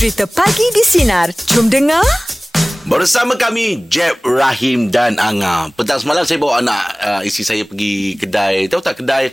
cerita pagi di Sinar. Jom dengar. Bersama kami Jeb Rahim dan Anga. Petang semalam saya bawa anak uh, isteri saya pergi kedai. Tahu tak kedai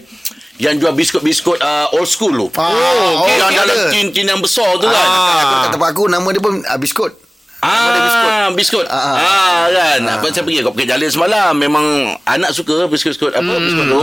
yang jual biskut-biskut uh, old school tu. Ah, oh, okey, yang okey, dalam tin-tin yang besar tu kan. Ah. Kat tempat aku nama dia pun uh, biskut. Dia biskut. Ah, biskut. Ah, ah. Ah, kan. Apa saya pergi kat Bukit Jalil semalam. Memang anak suka biskut-biskut apa biskut tu.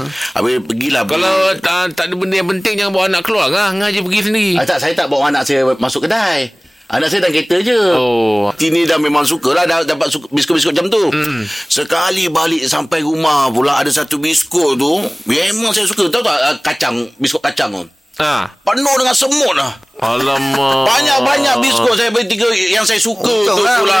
Habis pergilah. beli. Kalau tak, tak ada benda yang penting Jangan bawa anak keluar lah Ngah je pergi sendiri Ah, tak, saya tak bawa anak saya masuk kedai. Anak saya dalam kereta je. Oh. Tini dah memang suka lah dah dapat suka, biskut-biskut macam tu. Mm. Sekali balik sampai rumah pula ada satu biskut tu. Memang saya suka. Tahu tak uh, kacang, biskut kacang tu. ha. Penuh dengan semut lah. Alamak Banyak-banyak biskut saya beli tiga yang saya suka Untung tu lah pula.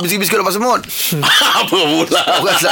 biskut-biskut lepas semut. Apa pula? Bukan.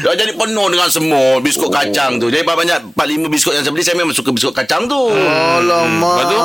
Dah jadi penuh dengan semut Biskut oh. kacang tu Jadi banyak 4-5 biskut yang saya beli Saya memang suka biskut kacang tu Alamak. Lepas tu?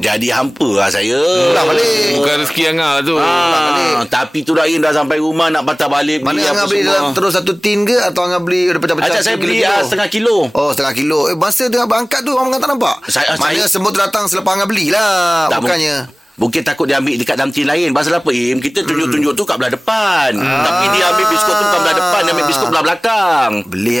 Jadi hampa lah saya Pulang balik. Bukan rezeki Angah tu Ah, tapi tu dah dah sampai rumah nak patah balik Mana Angah apa beli semua. dalam terus satu tin ke atau Angah beli ada pecah-pecah? Acak saya beli kilo? ah, setengah kilo. Oh setengah kilo Eh masa tengah berangkat tu Orang tak nampak Saya- Mana saya- semut tu datang Selepas Angah belilah Tak, Bukannya Mungkin takut dia ambil dekat dalam tin lain. Pasal apa Im? Kita tunjuk-tunjuk tu kat belah depan. Tapi dia ambil biskut tu bukan belah depan. Dia ambil biskut belah belakang. Beli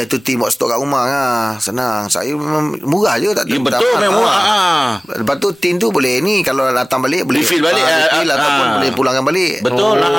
satu tin Buat stok kat rumah lah. Senang Saya memang Murah je tak Ya, tak- betul memang. ah. Ah. Lepas tu tin tu boleh ni Kalau datang balik boleh Refill balik, ah, refill ah, Ataupun ah. boleh pulangkan balik Betul lah.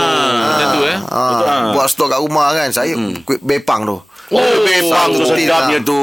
Macam tu eh Ah, Betul, ah. Buat stok kat rumah kan Saya kuih bepang tu Oh, bepang tu sedapnya tu.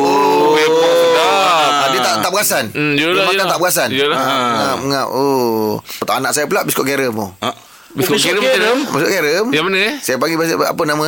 Bepang sedap tak tak perasan. Hmm, dia yelah, makan yelah. tak perasan. Yelah. Ah, ngap. Oh. Tak anak saya pula biskut garam tu. Ah. Biskut garam mana? Biskut garam. Yang mana eh Saya panggil bahasa apa nama?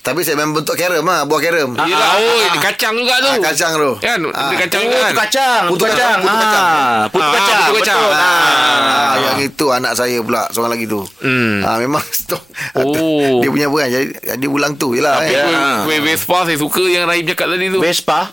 Tapi saya memang bentuk garam ah, buah garam. Yelah oh ini kacang juga tu Ah, kacang tu. Kan Ah. Ada kacang Oh, tu kan kacang. Putu Putu kacang. putu kacang. Ah, Putu Ah, kacang. putu kacang. Betul. Ah, Ah. yang itu anak saya pula seorang lagi tu. Hmm. Ah, memang stok. Oh. Dia punya bukan jadi dia ulang tu je lah. Tapi eh. Ah. Vespa saya suka yang Rahim cakap tadi tu Vespa.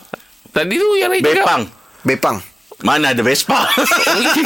Tadi tu yang Rahim cakap Bepang. Bepang. Mana ada Vespa?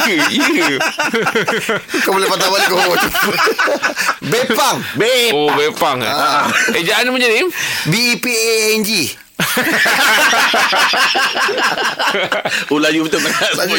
Ya Kau boleh patah balik kau. Bepang. Bepang. Oh Bepang eh Ejaan macam ni B E P A N G. Oh, laju betul. Laju.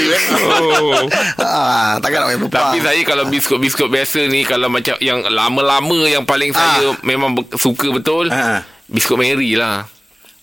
Oh Ah, takkan nak main bepang. Tapi saya kalau biskut-biskut biasa ni Kalau macam yang lama-lama Yang paling saya memang suka betul Ah. Biskut Mary lah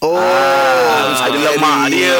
Oh, Ada lemak dia.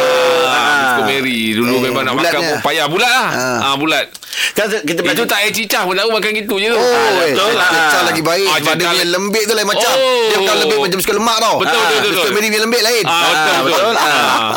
ah, Biskut Mary Dulu Eh, memang nak makan pun payah Bulat lah Ah. ah. Bulat Kan kita Itu tak air cicah pun tahu makan gitu je tu Oh, eh, betul lah. Pecah lagi baik Ah, dia punya lembik tu lain macam Oh. Dia bukan lembik macam biskut lemak tau Betul, betul, betul, Biskut betul. Mary punya lembik lain Ah, betul, Ah, betul. Ah.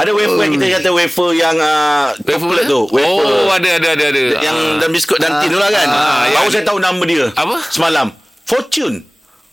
Ada wafer kita kata wafer yang uh, coklat tu. Wafer. Oh ada ada ada ada Yang Ah. dalam biskut dan tin tu lah kan. Ah, Baru yang- saya tahu nama dia. Apa? Semalam. Fortune.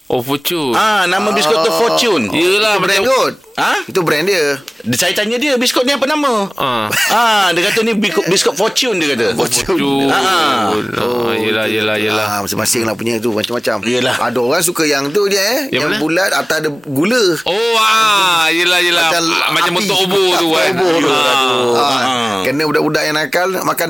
Oh Fortune. Ah, nama biskut tu Fortune. Yelah Itu brand kot Ha? Itu brand dia Dia- Saya tanya dia biskut ni apa nama? Ah. Ah, dia kata ni biskut, biskut Fortune dia kata. Fortune Ah. Oh Yelah yelah yelah ah, Masing-masing lah punya tu Macam-macam Yelah. Ada orang suka yang tu je eh Yang Yang, mana? bulat Atas ada gula Oh ah, yelah yelah Macam macam, bentuk obor tu kan. Obor tu. Ah. Ah, Ah. Kena budak-budak yang nakal Makan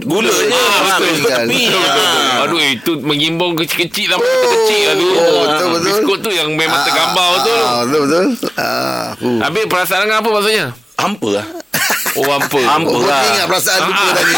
Gula je. Ah, Ah, betul. Betul, betul, betul. Ah. Aduh itu mengimbang kecil-kecil sampai Oh, kecil lah tu. oh, betul, Ah, betul. Biskut tu yang memang Ah, tergambar ah, betul. ah, Betul betul ah, uh. Habis perasaan Angah apa maksudnya? Hampa lah. Oh hampa. Hampa. Oh, lah. ingat perasaan lupa Ah, tadi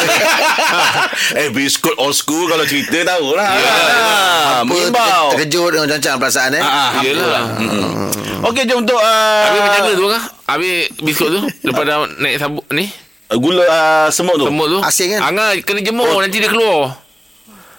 eh, biskut old school kalau cerita tahu lah. Yalah. Ah, Apa Mengimbau. Terkejut dengan cancang perasaan eh Ah, ah, hampa Yelah. lah. Mm-mm. Okey, jom untuk... Uh, Habis macam mana tu Angah? Habis biskut tu lepas dah naik sabuk ni Gula uh, semut tu. semut tu. Asin kan? Angah kena jemur nanti dia keluar.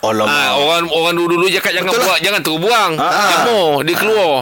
Alamak. Ah, orang orang dulu-dulu cakap jangan Betul lah. buat, jangan terus buang. Ah. Jemur, dia keluar.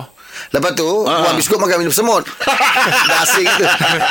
Lepas tu Ah. Buang biskut makan minum semut Dah asing tu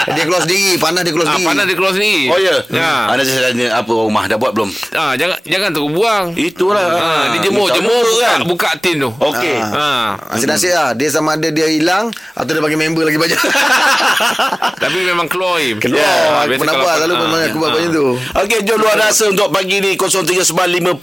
Dia keluar sendiri Panas dia keluar Ah, sendiri panas dia keluar sendiri. Oh ya. Ya. Ada saya apa rumah dah buat belum? Ah, jangan jangan terus buang. Itulah. Ah, dia jemur, jemur kan. buka tin tu. Okey. Ah. Nasib-nasib lah Dia sama ada dia hilang Atau dia bagi member lagi banyak Tapi memang keluar. Keluar Ah, Aku pernah buat Selalu memang aku buat macam tu Okey, jom luar rasa untuk pagi ni 0395432000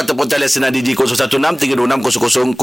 ataupun talian senar DJ 0163260000.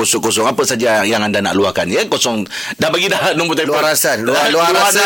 Apa saja yang anda nak luahkan ya? Kosong dah bagi dah nombor telefon. Luarasan, luar- luar rasa.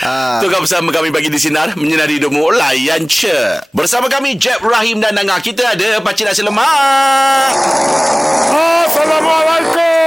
Ah. Tukar bersama kami pagi di sinar menyinari hidupmu layan ce. Bersama kami Jeb Rahim dan Nanga. Kita ada pakcik nasi lemak.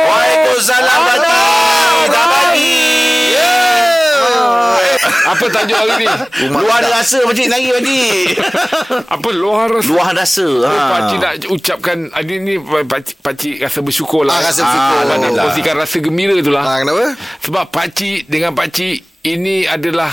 Waalaikumsalam Pakcik. Apa tajuk hari ni? Luar rasa pakcik nari pakcik. Apa luar rasa? Luar rasa. Oh, Ha. Pakcik nak ucapkan Ini ni pakcik, pakcik rasa bersyukur lah Ah, rasa bersyukur. Ah, nak Alhamdulillah. kongsikan rasa gembira tu lah Ha, kenapa? Sebab pakcik dengan pakcik Ini adalah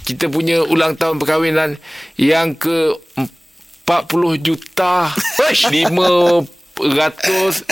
Kita punya ulang tahun perkahwinan Yang ke 40 juta 567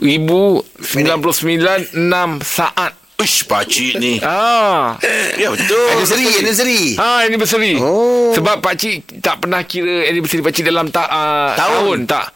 ribu 99 6 saat Uish, pakcik ni. Ah, Ya, betul. Anniversary, anniversary. Ha, anniversary. Oh. Sebab pakcik tak pernah kira anniversary pakcik dalam ta, uh, tahun. Tahun. Tak.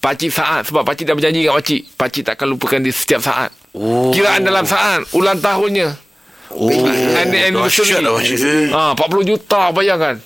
Pakcik saat. Sebab pakcik dah berjanji dengan pakcik. Pakcik takkan lupakan dia setiap saat. Oh. Kiraan dalam saat. Ulang tahunnya. Oh, anniversary. dahsyat lah. Ha, 40 juta bayangkan.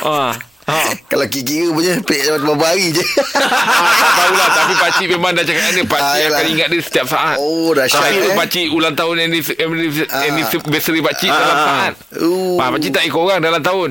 ha. Ha. Kalau kira-kira punya Pek macam beberapa hari je ha, tak tahulah Tapi pakcik memang dah cakap dia Pakcik Ah, yelah. akan ingat dia setiap saat Oh dahsyat Tapi eh. pakcik ulang tahun anniversary, Ah. anniversary pakcik dalam Ah. saat. Oh. Ah, pakcik tak ikut orang dalam tahun.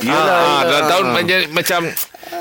Yelah, ah, dalam tahun macam, macam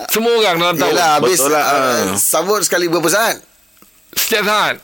semua orang dalam tahun. Yelah habis Betul lah, uh, ah. Sambut sekali berapa saat Setiap saat.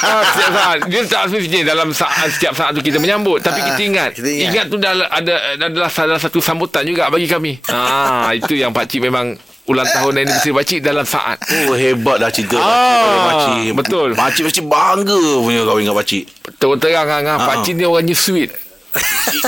Ah, setiap saat. Dia tak semestinya dalam saat, setiap saat tu kita menyambut. Tapi Ah, kita ingat. kita ingat. ingat. tu dah ada adalah salah satu sambutan juga bagi kami. Ah, itu yang pakcik memang ulang tahun anniversary pakcik dalam saat. Oh, hebat dah cerita Ah, pakcik. betul. Pakcik mesti bangga punya kahwin dengan pakcik. Terus terang ah, ah, pakcik ni orangnya sweet.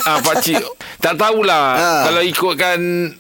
Ah, pakcik tak tahulah Ah. kalau ikutkan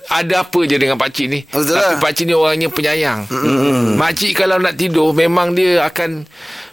ada apa je dengan pakcik ni. Betul Tapi lah. pakcik ni orangnya penyayang. Mm. Makcik kalau nak tidur memang dia akan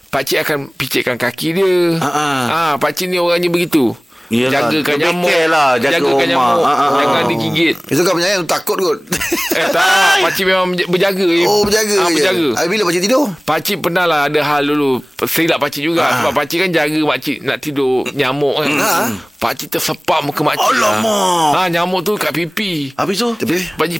pakcik akan picitkan kaki dia. Ah, ah. Ah, pakcik ni orangnya begitu. Yelah, Jagakan nyamuk. lah, jaga jagakan rumah. nyamuk. Ah, ah, ah. Jangan digigit. Itu kau penyayang takut kot Eh tak, pakcik memang berjaga. Oh berjaga je berjaga. Habis bila pakcik tidur Pakcik pernah lah ada hal dulu Silap pakcik juga Ah. Sebab pakcik kan jaga makcik Nak tidur nyamuk kan Ah. Pakcik tersepak muka makcik Alamak. ha, Nyamuk tu kat pipi Habis tu? Pakcik,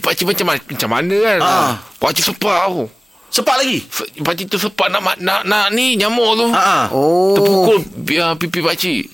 pakcik macam, mana- macam mana kan Ah. Pakcik sepak tu Sepak lagi? Pakcik tersepak nak, nak, nak, nak ni nyamuk tu Ha. Oh Terpukul uh, pipi pakcik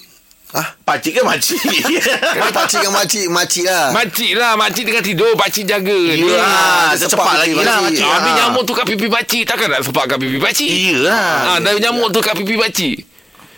Ah, Pakcik ke makcik? Kena pakcik dengan makcik Makcik lah Makcik lah Makcik tengah tidur Pakcik jaga dia Ya, Ah, dia sepak sepak lagi, lah makcik. makcik. Habis Ah. nyamuk tu kat pipi pakcik Takkan nak sepak kat pipi pakcik Iyalah. ha, Dari nyamuk tu kat pipi pakcik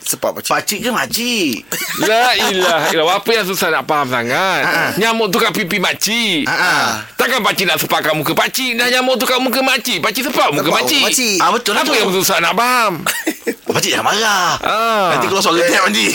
Sepak pakcik Pakcik ke makcik? La ilah ilah Apa yang susah nak faham sangat Ah. Nyamuk tu kat pipi makcik Ah. Takkan pakcik nak sepak kat muka pakcik Dah nyamuk tu kat muka makcik Pakcik sepak muka Sepak makcik muka makcik. Ah betul lah Apa tu. yang susah nak faham Pakcik jangan marah. Ah. Nanti keluar suara tap nanti.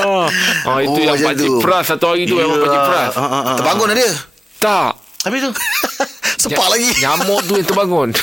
oh. oh Itu Oh, yang macam pakcik tu. pras Satu hari tu memang pakcik pras Ah, ah, ah. Terbangun dia Tak Habis tu? Sepak lagi Nyamuk tu yang terbangun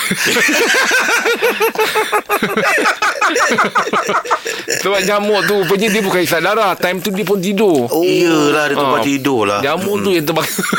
Sebab nyamuk tu Punya dia bukan isap darah Time tu dia pun tidur Oh. Iyalah, dia tempat Ah. tidur lah. Nyamuk tu yang terbangun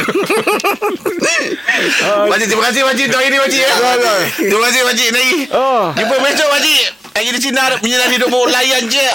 Pakcik, terima kasih pakcik untuk hari ni pakcik. ya. Terima kasih pakcik Nari. Oh. Jumpa besok pakcik. Lagi di sinar menyinari hidupmu layan je.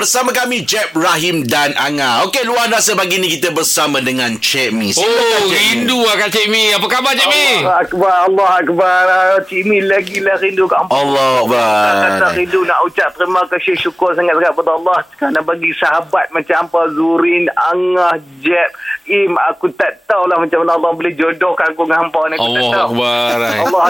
Bersama kami Jeb Rahim dan Anga. Okey, luar rasa pagi ni kita bersama dengan Cik Mi. Silakan, Oh Cik Mi. rindu lah kan Cik Mi Apa khabar Cik Mi Allah Akbar, Allah Akbar. Cik Mi lagi lah rindu kat Ampun. Allah Kata Akbar. rindu nak ucap terima kasih syukur sangat-sangat kepada Allah kerana bagi sahabat macam apa Zurin, Angah, Jeb, Im aku tak tahulah macam mana Allah boleh jodohkan aku dengan hampa ni aku tak Allah tahu. Akbar ai. Allah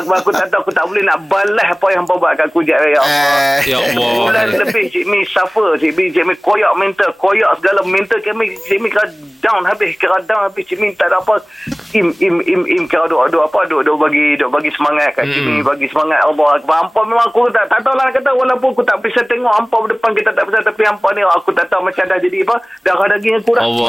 Akbar aku tak tahu aku tak boleh nak balas apa yang hampa buat kat aku Jeb ya Allah. Eh. Ya Bulan Allah lebih Cik Mi suffer Cik Mi. Cik Mi koyak mental Koyak segala mental Cik Mi. Cik Mi kira down habis Kira down habis. Cik Mi tak ada apa. Im Im Im Im kira duk duk apa duk duk bagi duk bagi semangat kat Cik Mi bagi semangat Allah Akbar. Hampa memang aku tak tak tahu lah nak kata walaupun aku tak bisa tengok hampa depan kita tak bisa tapi hampa ni aku tak tahu macam dah jadi apa. Darah daging aku dah. Allah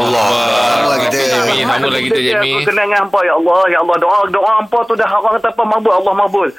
Allah. Akbar. Allah Terima kasih kita. Cik Mi Sama lagi kita Cik Mi Aku kena dengan hampa ya Allah ya Allah. Doa doa hampa tu dah orang kata apa mabul Allah mabul.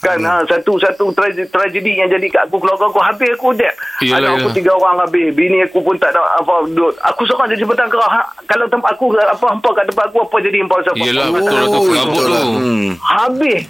Kan ha, satu satu tragedi, tragedi yang jadi kat aku keluarga aku habis aku dek anak aku tiga orang habis. Bini aku pun tak ada apa duduk. Aku seorang jadi jembatan kerah. Ha, kalau tempat aku apa hampa kat tempat aku apa jadi hampa siapa? Yelah Oh, betul lah tu. tu. Habis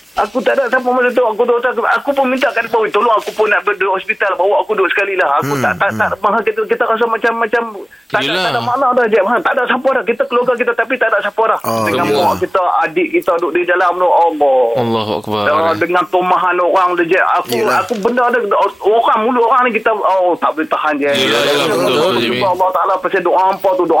Aku tak ada siapa masa tu aku duduk aku, aku pun minta kat depan tolong aku pun nak duduk hospital bawa aku duduk sekali lah aku tak tak tak mahal kita kita rasa macam macam Tak ada, tak ada makna dah Jeb. Ha, tak ada siapa dah. Kita keluarga kita tapi tak ada siapa dah. Oh, dengan ya. mak kita, adik kita duduk di dalam tu. Allah. Allahu akbar. Uh, dengan tomahan orang tu je aku Yelah. aku benda ada orang mulut orang ni kita oh tak boleh tahan je Yelah, yelah, betul, betul, Jimmy. Allah Taala pasal doa hampa tu doa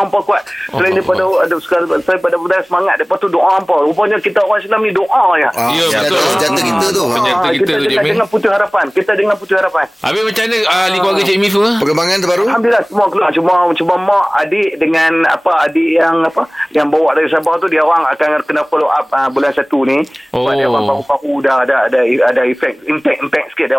hampa kuat selain daripada ada sekali selain daripada benda semangat lepas tu doa hampa rupanya kita orang Islam ni doa ya Ah, Ya, senjata, betul. senjata kita tu. Ah. Senjata Ah, kita tu, kita Jimmy. dengan putus harapan kita dengan putus harapan Habis macam mana ahli keluarga Cik Mi semua? Perkembangan terbaru? Alhamdulillah semua keluar cuma cuma mak adik dengan apa adik yang apa yang bawa dari Sabah tu dia orang akan kena follow up uh, bulan satu ni sebab Oh. dia orang paru-paru dah ada ada ada efek impact impact sikit dia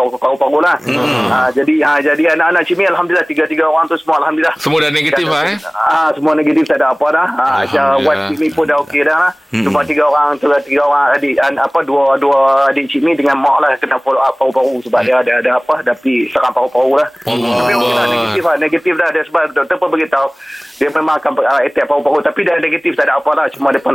paru-paru lah hmm. uh, jadi uh, jadi anak-anak Cimi alhamdulillah tiga-tiga orang tu semua alhamdulillah Semua dah negatif lah ada- eh? Ah, semua negatif tak ada apa dah. Ah. Wan Cik Mi pun dah okey dah lah. Cuma tiga orang, tiga, tiga orang adik, an, apa, dua dua adik Cik Mi dengan mak lah kena follow up paru-paru sebab dia ada ada apa, tapi serang paru-paru lah. Allah. Tapi okey lah, negatif lah, negatif dah. Dia sebab doktor pun beritahu dia memang akan uh, attack paru-paru tapi dia negatif tak ada apa lah cuma dia pun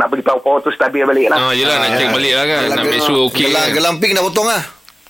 nak bagi paru-paru tu stabil balik lah Ah, yelah nak cek balik lah kan. Nak make sure okey Gelang, kan. gelang pink dah potong lah.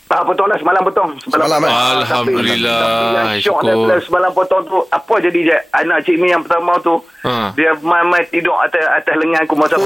Ah, potong lah semalam potong. Semalam, eh? Ah, Alhamdulillah, Tapi, tapi yang syok syukur. dia bila semalam potong tu, apa jadi je? Anak Cik Mi yang pertama tu, Ha. dia main-main tidur atas atas lengan aku masa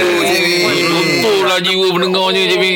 Betul lah jiwa pendengarnya Cik Mi.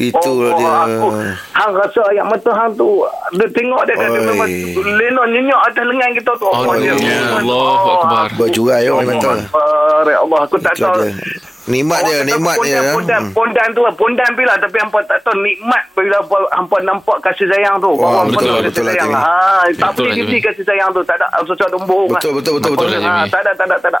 Itulah dia. Oh, Aku, hang rasa ayat mata hang tu, dia tengok dia kata memang lenok nyenyak atas lengan kita tu. Apa dia? Allahu Akbar. Bercurai orang mata. Akbar, ya Allah, aku tak Itu tahu. dia. Nikmat dia, Orang kata nikmat dia. pondan, Pondan, Hmm. pondan tu lah. Pondan bila tapi hampa tak tahu nikmat bila hampa nampak kasih sayang tu. Wah, Hampa betul, tahu betul lah, kasih sayang. Jimmy. Ha, tak Betul boleh lah, dibeli kasih sayang tu. Tak ada sesuatu bohong. Betul, betul, betul, betul. Betul lah, Ha, Jimmy. tak ada, tak ada, tak ada.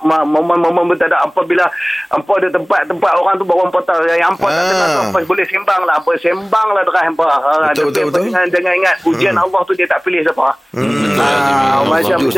Ma- Momen-momen tak ada. Apabila hampa ada tempat-tempat orang tu baru hampa tahu. Yang hampa tak Ah. dengar tu hampa boleh sembang lah. Hampa sembang lah dengan hampa. Ha, Betul, betul, hampa betul. Jangan, jangan ingat ujian Allah tu dia tak pilih siapa. Hmm. Ah, macam uh,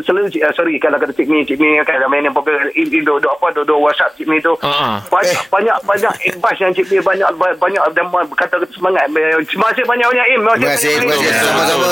selalu uh, sorry kalau kata cik mi cik mi kan ramai yang popular im, im duk, duk apa duk, duk WhatsApp cik mi tu Ah, ah. banyak Eh. banyak banyak imbas yang cik mi banyak banyak dan kata kata semangat terima kasih banyak banyak im Terima kasih, terima kasih. Sama-sama.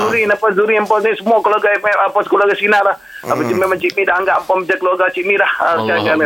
Zuri apa Zuri yang ni semua keluarga apa keluarga sinar lah apa cik memang cik mi dah anggap apa macam keluarga cik mi dah Ah, kan, kan,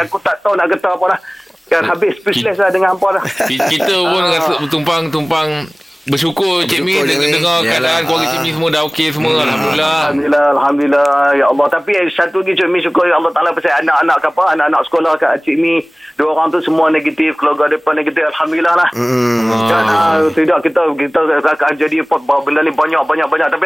aku tak tahu nak kata apa dah kan habis speechless lah dengan apa dah Ki- Kita pun rasa tumpang-tumpang bersyukur Cik Mi Bersyukur, Cik Mi. dengar keadaan keluarga Cik Mi semua dah okey semua alhamdulillah. Alhamdulillah, Alhamdulillah. Ya Allah. Tapi eh, satu lagi Cik Mi syukur Ya Allah Ta'ala pasal anak-anak ke apa, anak-anak sekolah kat Cik Mi. Dua orang tu semua negatif, keluarga depan negatif. Alhamdulillah lah. Hmm. Dan, ah, tidak kita kita akan jadi benda ni banyak banyak banyak tapi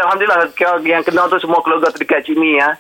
alhamdulillah yang kenal tu semua keluarga terdekat Cik Mi ya.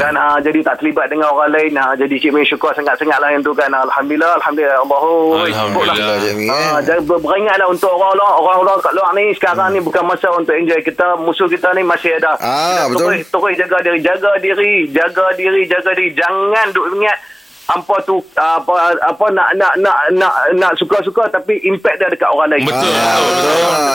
Dan ah, jadi tak terlibat dengan orang lain. Ah, jadi Cik Mi syukur sangat-sangat lah yang tu kan. Alhamdulillah, alhamdulillah. Allahu Alhamdulillah. Alhamdulillah, Cik Mi, eh. Ah, jangan ber- beringatlah untuk orang-orang orang-orang kat luar ni sekarang ni bukan masa untuk enjoy kita musuh kita ni masih ada Ah, Kita betul. terus, terus jaga diri jaga diri jaga diri jaga diri jangan duk ingat hampa tu apa apa nak nak nak nak nak suka-suka tapi impact dia dekat orang lain Betul. Ah, betul, betul. betul. Ah,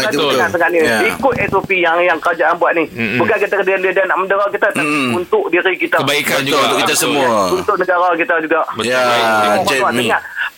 itu Betul. Sangat sangat ni. Ya. Ikut SOP yang yang kerajaan buat ni. Mm-mm. Bukan kita dia, dia, dia nak mendera kita tapi Mm. untuk diri kita. Kebaikan Betul, juga. untuk kita Betul. semua. Untuk negara kita juga. Betul. Ya, Cik orang Mi.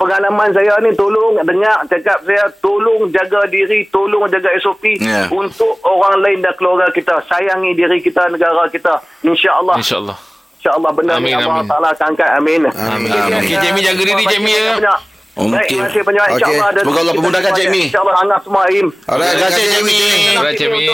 Pengalaman saya ni tolong dengar cakap saya tolong jaga diri tolong jaga SOP Ya. untuk orang lain dan keluarga kita sayangi diri kita negara kita insyaallah InsyaAllah. insyaallah benda Amin, ni Allah amin. Taala akan angkat amin Amin. Okey, Cik Mi jaga diri, Mi, ya. banyak Oh, Baik, okey. terima kasih banyak insyaallah ada- Semoga Allah kita pemudahkan, Cik Mi. insyaallah hangat semua Im Alright, terima kasih, Cik Mi. Alright, Cik Mi.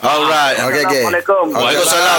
Alright. Okey, okey. Assalamualaikum. Waalaikumsalam.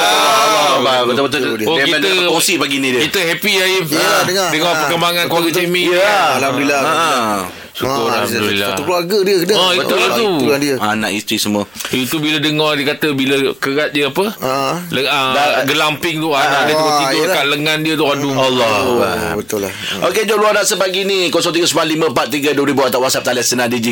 Betul-betul. Oh, kita kongsi pagi ni dia. Kita happy ya Im. Ya, dengar. Dengar Ah. perkembangan keluarga Cik Mi. Ya. Alhamdulillah. Ha. Syukur Ah, Alhamdulillah. Satu keluarga dia kena. Oh, itu lah tu. Itu dia. Anak isteri semua. Itu bila dengar dia kata bila kerat dia apa? Ah. Le, uh, Dah- gelamping tu anak dia tu Wah, tidur yelah. kat lengan dia tu aduh. Allah. Oh, betul lah. Okey, jom luar rasa pagi ni 0395432000 atau WhatsApp talian sinar DJ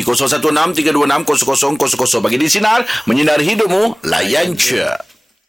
0163260000 bagi di sinar menyinari hidupmu layan je.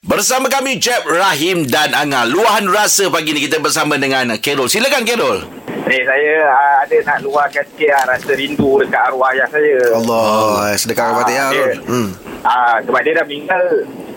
Bersama kami Jeb Rahim dan Anga. Luahan rasa pagi ni kita bersama dengan Carol. Silakan Carol. Ni saya uh, ada nak luahkan sikit uh, rasa rindu dekat arwah ayah saya. Allah, sedekah Ah, Fatihah dia. Rul. Hmm. Ah, sebab dia dah meninggal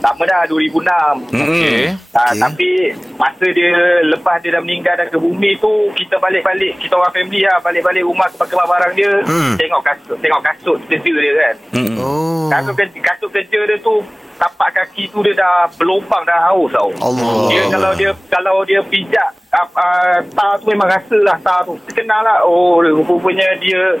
lama dah 2006. Okey. Ah, Okey. Tapi masa dia lepas dia dah meninggal dah ke bumi tu kita balik-balik kita orang family lah balik-balik rumah kemas barang dia Hmm. tengok kasut tengok kasut kerja dia kan. Oh. Kasut kerja, kasut kerja dia tu tapak kaki tu dia dah berlubang dah haus tau. Allah. Dia kalau dia kalau dia pijak uh, uh, tar tu memang rasa lah tar tu. Terkenal lah. Oh rupanya dia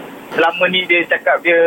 selama ni dia cakap dia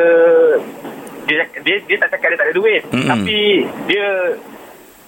dia, dia dia tak cakap dia tak ada duit Mm-mm. tapi dia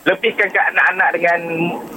lebihkan ke anak-anak dengan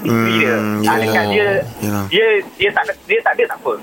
isteri dia Hmm, ah, ya. dekat dia Ya. dia dia tak ada- dia tak ada tak apa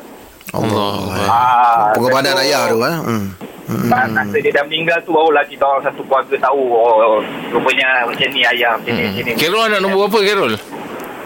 Allah. ah Pengorbanan lepas tu, ayah tu eh. Hmm. Hmm. Masa dia dah meninggal tu barulah kita orang satu keluarga tahu oh, rupanya macam ni ayah macam ni macam ni Carol anak nombor berapa Carol?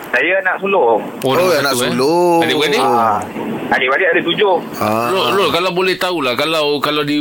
saya anak sulung Oh, nombor anak satu, eh. sulung. Adik-beradik? ah, adik-adik ada tujuh Ah. Rol, Rol, kalau boleh tahulah kalau kalau di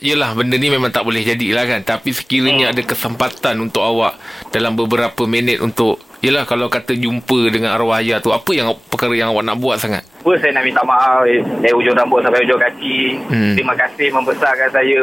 Yelah benda ni memang tak boleh jadilah kan Tapi sekiranya ada kesempatan untuk awak Dalam beberapa minit untuk Yelah kalau kata jumpa dengan arwah ayah tu Apa yang perkara yang awak nak buat sangat First saya nak minta maaf eh, dari ujung rambut sampai ujung kaki. Hmm. Terima kasih membesarkan saya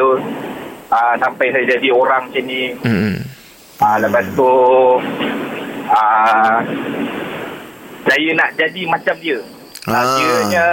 uh, sampai saya jadi orang macam ni. hmm. Uh, lepas tu uh, saya nak jadi macam dia. Uh, Ah. Kiranya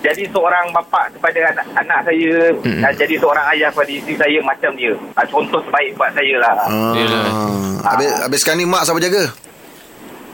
jadi seorang bapa kepada anak, anak saya Hmm. dan jadi seorang ayah kepada isteri saya macam dia. Uh, contoh terbaik buat saya lah. Ah. Yelah. Habis, habis sekarang ni mak siapa jaga?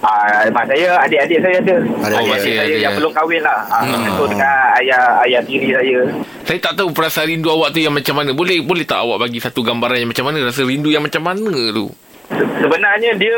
Ah, mak saya, adik-adik saya ada. Adik-adik saya ada. yang belum kahwin lah. Ah, Hmm. hmm. dengan ayah ayah tiri saya. Saya tak tahu perasaan rindu awak tu yang macam mana Boleh boleh tak awak bagi satu gambaran yang macam mana Rasa rindu yang macam mana tu Se- Sebenarnya dia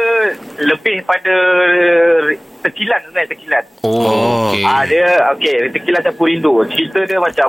lebih pada tekilan sebenarnya tekilan. Oh, okey. Ah dia okey tekilan campur rindu. Cerita dia macam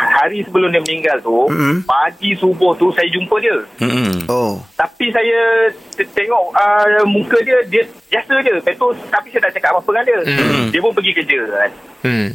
hari sebelum dia meninggal tu, Mm-mm. pagi subuh tu saya jumpa dia. Hmm. Oh. Tapi saya te- tengok uh, muka dia dia biasa je. Lepas tu tapi saya tak cakap apa-apa dengan dia. Mm. Dia pun pergi kerja kan. Hmm.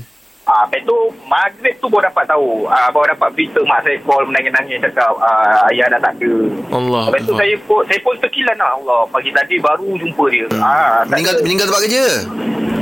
Ah, lepas tu maghrib tu baru dapat tahu. Ah, baru dapat berita mak saya call menangis-nangis cakap ah, ayah dah tak ada. Allah. Lepas tu Allah. saya pun saya pun terkilan lah Allah. Pagi tadi baru jumpa dia. Ah, tak Meninggal ada. meninggal tempat kerja?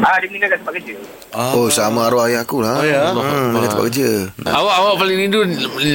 Ah, dia meninggal kat tempat kerja. Oh, sama arwah ayah aku lah. Oh, ya? Hmm, meninggal tempat kerja. Awak awak paling rindu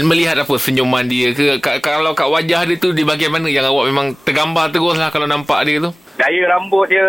melihat apa senyuman dia ke Ka- kalau kat wajah dia tu di bahagian mana yang awak memang tergambar terus lah kalau nampak dia tu. Gaya rambut dia,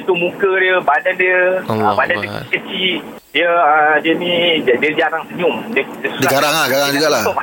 tu muka dia, badan dia, Allah ah, badan dia Allah. kecil. Dia ah, dia ni dia, dia jarang senyum. Dia, dia, Dia garang lah, garang jugalah.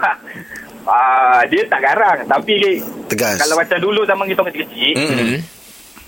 Ah, dia tak garang tapi Tegas. kalau macam dulu zaman kita kecil-kecil, Hmm.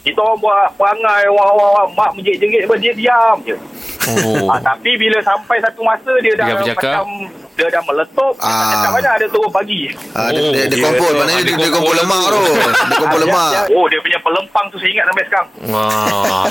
Kita orang buat perangai wah wah wah mak menjerit-jerit dia diam je. Oh. Ah, tapi bila sampai satu masa dia dah Dia macam dia dah meletup, dia tak Ah. banyak dia turun pagi. Ah, dia, Oh, dia, dia dia kumpul. tu. Maknanya Ah, dia, dia kumpul lemak tu. Dia kumpul Ah, lemak. Oh, dia punya pelempang tu saya ingat sampai sekarang. Wah.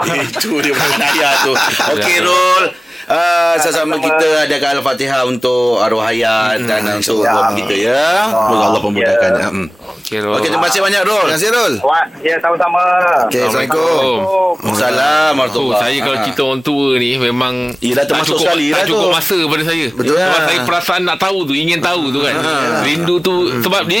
Itu dia punya tu. Okey, Rol. Uh, sama-sama kita adakan Al-Fatihah untuk arwah hayat dan untuk Ya. buat kita ya. Semoga Allah pemudahkan. Ya. Hmm. Okey, Rol. Okey, terima kasih banyak Rol. Terima kasih, Rol. Wah, ya sama-sama. Okey, Assalamualaikum. Waalaikumsalam Oh, warahmatullahi saya kalau kita orang tua ni memang Yelah, tak termasuk cukup, sekali tak lah cukup tu. masa pada saya. Betul. Sebab Ya. saya perasaan nak tahu tu, ingin tahu tu kan. Rindu tu sebab dia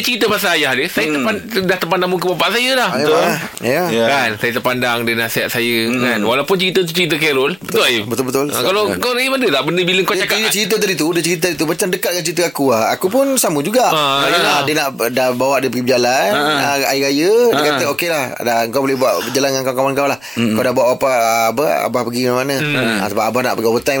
cerita pasal ayah dia, saya terpan, dah terpandang muka bapak saya dah. Ah. Ya. Ya. Kan Saya terpandang Dia nasihat saya kan Walaupun cerita tu cerita Carol Betul Aim Betul-betul. ha, Kalau kau ni mana tak Benda bila kau Dia, cakap dia cerita tadi tu Dia cerita itu Macam dekat dengan cerita aku lah Aku pun sama juga. Ah, ah, Dia nak Dah bawa dia pergi berjalan ah. Air raya Dia Ah. kata okey lah dah, Kau boleh buat Berjalan dengan kawan-kawan kau lah. Kau dah bawa apa Apa Abah pergi mana-mana ah, Sebab Abah nak pergi overtime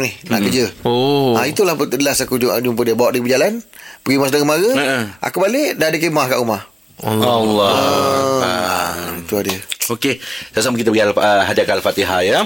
ni Nak kerja. Oh. Ah, itulah last aku ju- jumpa dia Bawa dia berjalan Pergi Mas Saudara Mara. Ha. Aku balik Dah ada kemah kat rumah Allah. ah, Itu dia Okey, sama-sama kita bagi uh, hadiahkan Al-Fatihah ya.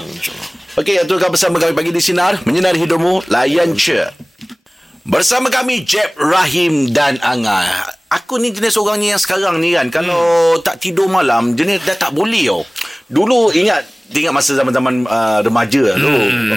Okey, aturkan bersama kami pagi di Sinar Menyinari Hidupmu Layan je Bersama kami Jeb Rahim dan Anga Aku ni jenis orang ni yang sekarang ni kan Kalau tak tidur malam Jenis dah tak boleh tau Dulu ingat Ingat masa zaman-zaman uh, remaja tu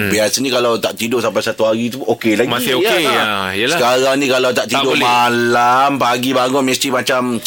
Biasanya kalau tak tidur sampai satu hari tu Okey lagi Masih okey, ya. yelah. Sekarang ni kalau tak Tak tidur boleh. malam Pagi bangun mesti macam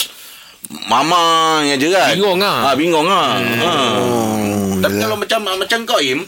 Mama je kan Bingung ah. ha, Bingung ah. Ha. Tapi kalau macam macam kau Im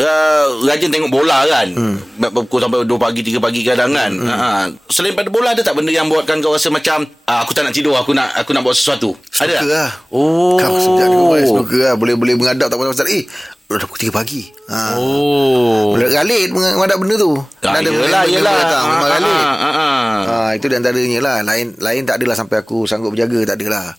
uh, Rajin tengok bola kan hmm. Pukul sampai 2 pagi 3 pagi kadang kan hmm. ha. Selain pada bola Ada tak benda yang buatkan kau rasa macam ah, Aku tak nak tidur Aku nak aku nak buat sesuatu Ada tak? Lah Oh Kau sejak dia snooker lah Boleh-boleh mengadap tak pasal-pasal Eh Dah pukul 3 pagi ha. Oh Boleh galit mengadap benda tu Ah, ada yelah, benda yelah. datang, Memang Ah, galit ah, ah, ah. Ha, itu di antaranya lah lain lain tak adalah sampai aku sanggup berjaga tak adalah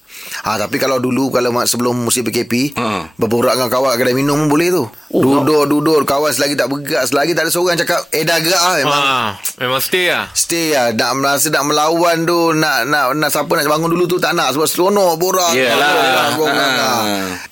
ha, tapi kalau dulu kalau sebelum musim PKP Ha. berborak dengan kawan kedai minum pun boleh tu duduk duduk kawan selagi tak bergerak selagi tak ada seorang cakap eh dah gerak lah memang ha, Memang stay lah stay lah nak merasa nak melawan tu nak nak nak siapa nak bangun dulu tu tak nak sebab seronok borak Yelah. borak, borak, Ha. ha.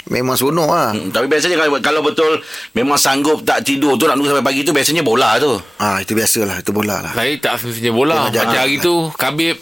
memang seronok lah Hmm, Tapi biasanya kalau, kalau betul Memang sanggup tak tidur tu Nak tunggu sampai pagi tu Biasanya bola tu ha, itu biasalah itu bola lah Saya tak semestinya bola Macam hari tu Khabib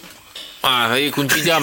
Ah, saya kunci jam.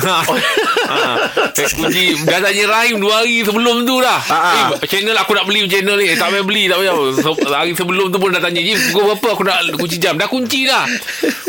ha. Saya kunci dah tanya Rahim dua hari sebelum tu dah. Ah, Eh, channel aku nak beli channel ni. Eh, tak payah beli, tak payah. So, hari sebelum tu pun dah tanya, "Jim, pukul berapa aku nak kunci jam?" Dah kunci dah.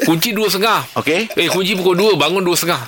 Kunci dua setengah. Okey. Eh, kunci pukul dua, bangun dua setengah.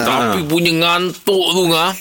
Tapi punya ngantuk tu ngah.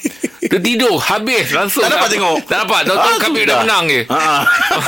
Tertidur Habis langsung. Tak dapat tengok? Tak dapat Tahu-tahu Ah, Khabib dah menang je Ah.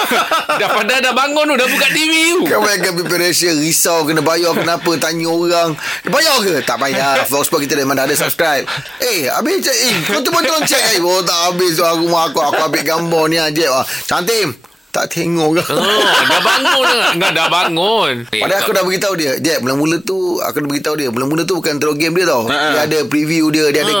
Dah padahal dah bangun tu Dah buka TV tu. Kau bayangkan preparation Risau kena bayar Kenapa Tanya orang. Bayar ke? Tak payah. Fox Sport kita memang dah ada subscribe. Eh habis cek Eh betul-betul check eh Oh tak habis Aku aku. Aku ambil gambar ni aja ah. Cantik Tak tengok ke Oh, dah bangun dah. Enggak dah bangun. Padahal aku dah beritahu dia Jack mula-mula tu Aku dah beritahu dia Mula-mula tu bukan terus game dia tau Ha, ha. Dia ada preview dia Dia ada Ha.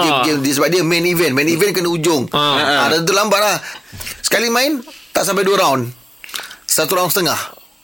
game-game dia Sebab dia main event Main event kena ujung Ha. ha. Dah tu lambat lah Sekali main Tak sampai dua round Satu round setengah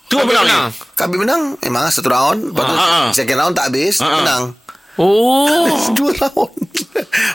Tu apa menang? Khabib menang Memang satu round Lepas tu Ha, ha. second round tak habis Ha, ha. Menang Oh. Dua round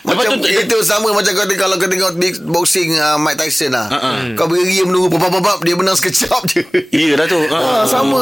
Macam tu- itu sama macam kau kalau kau tengok big boxing uh, Mike Tyson lah ha. Kau beri menunggu Pap-pap-pap Dia menang sekejap je Ya dah tu. Ah, sama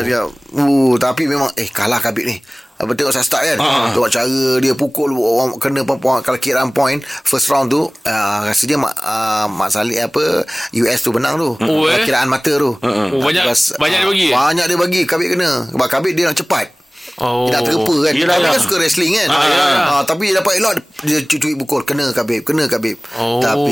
dia. Uh, tapi memang eh kalah Khabib ni. Apa tengok saya start kan. Ah. Tengok cara dia pukul orang kena point kalau kiraan point first round tu uh, rasa dia mak uh, mak Salih apa US tu menang tu. Oh, eh? Kiraan mata tu. Oh, banyak- banyak dia bagi? Banyak dia bagi Khabib kena. Sebab Khabib dia nak cepat. Oh. Dia nak terpa kan Yelah, Khabib yelah. kan suka wrestling kan Ah, yelah. Ah, Tapi dia dapat elok Dia cucuk pukul Kena Khabib Kena Khabib Oh. Tapi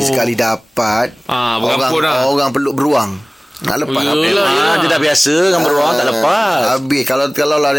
sekali dapat Ah, Orang lah. Orang peluk beruang Nak lepas Yelah, Khabib. yelah. Ah, dia dah biasa dengan beruang tak lepas. Habis kalau kalau lah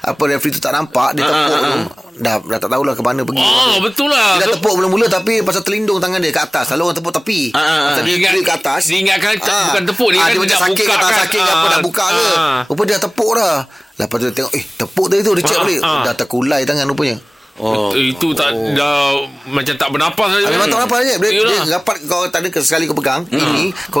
apa referee tu tak nampak dia Ah, tepuk ah, tu dah dah tak tahulah ke mana pergi. Oh, betul lah. Dia dah tepuk mula-mula tapi pasal terlindung tangan dia ke atas. Selalu orang tepuk tepi. Ah, ah, ah. Pasal dia Ingat- ke atas. dia ingatkan tak- Ah. bukan tepuk, dia Ah, kan dia macam nak sakit buka tak kan. sakit ke apa Ah. nak buka ke. Ah. Rupa dia dah tepuk dah. Lepas tu dia tengok eh tepuk tadi tu dia check Ah, balik. ah. Dah terkulai tangan rupanya. Oh. Eh, Itu tak dah macam tak bernapas saja. Ah, memang tak apa je. Dia, dia rapat kau tak ada sekali kau pegang. Ini kau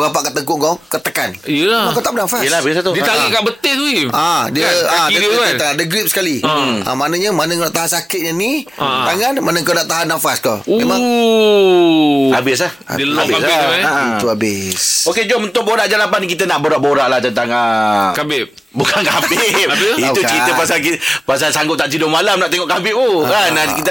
rapat kat tengkuk kau, kau tekan. Memang Kau tak bernafas. Yelah biasa tu. Dia tarik Ah. kat betis tu. Ah dia Kan? ah Kaki dia, dia, dia, kan. dia, ada grip sekali. Hmm. Ah maknanya mana kau nak tahan sakitnya ni Ah. tangan mana kau nak tahan nafas kau. Memang Oh. Habis lah. Dia lock habis eh. Ah. itu habis. Okey jom untuk borak jalapan ni kita nak borak-borak lah tentang uh, Khabib. Bukan Khabib? Itu Bukan. cerita pasal Pasal sanggup tak tidur malam Nak tengok Khabib oh, kan Ah. Kita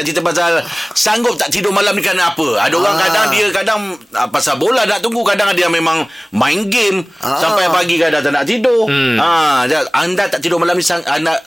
cerita pasal Sanggup tak tidur malam ni kerana apa Ada orang Ah. kadang Dia kadang ah, Pasal bola nak tunggu Kadang dia memang Main game Ah. Sampai pagi kadang tak nak tidur Hmm. ha, Anda tak tidur malam ni sang, anda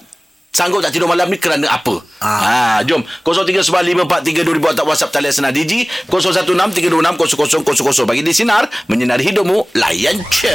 Sanggup tak tidur malam ni kerana apa? Ah. Ha, jom 0395432000 WhatsApp WhatsApp talian senar Digi 0163260000 bagi di sinar menyinari hidupmu layan je.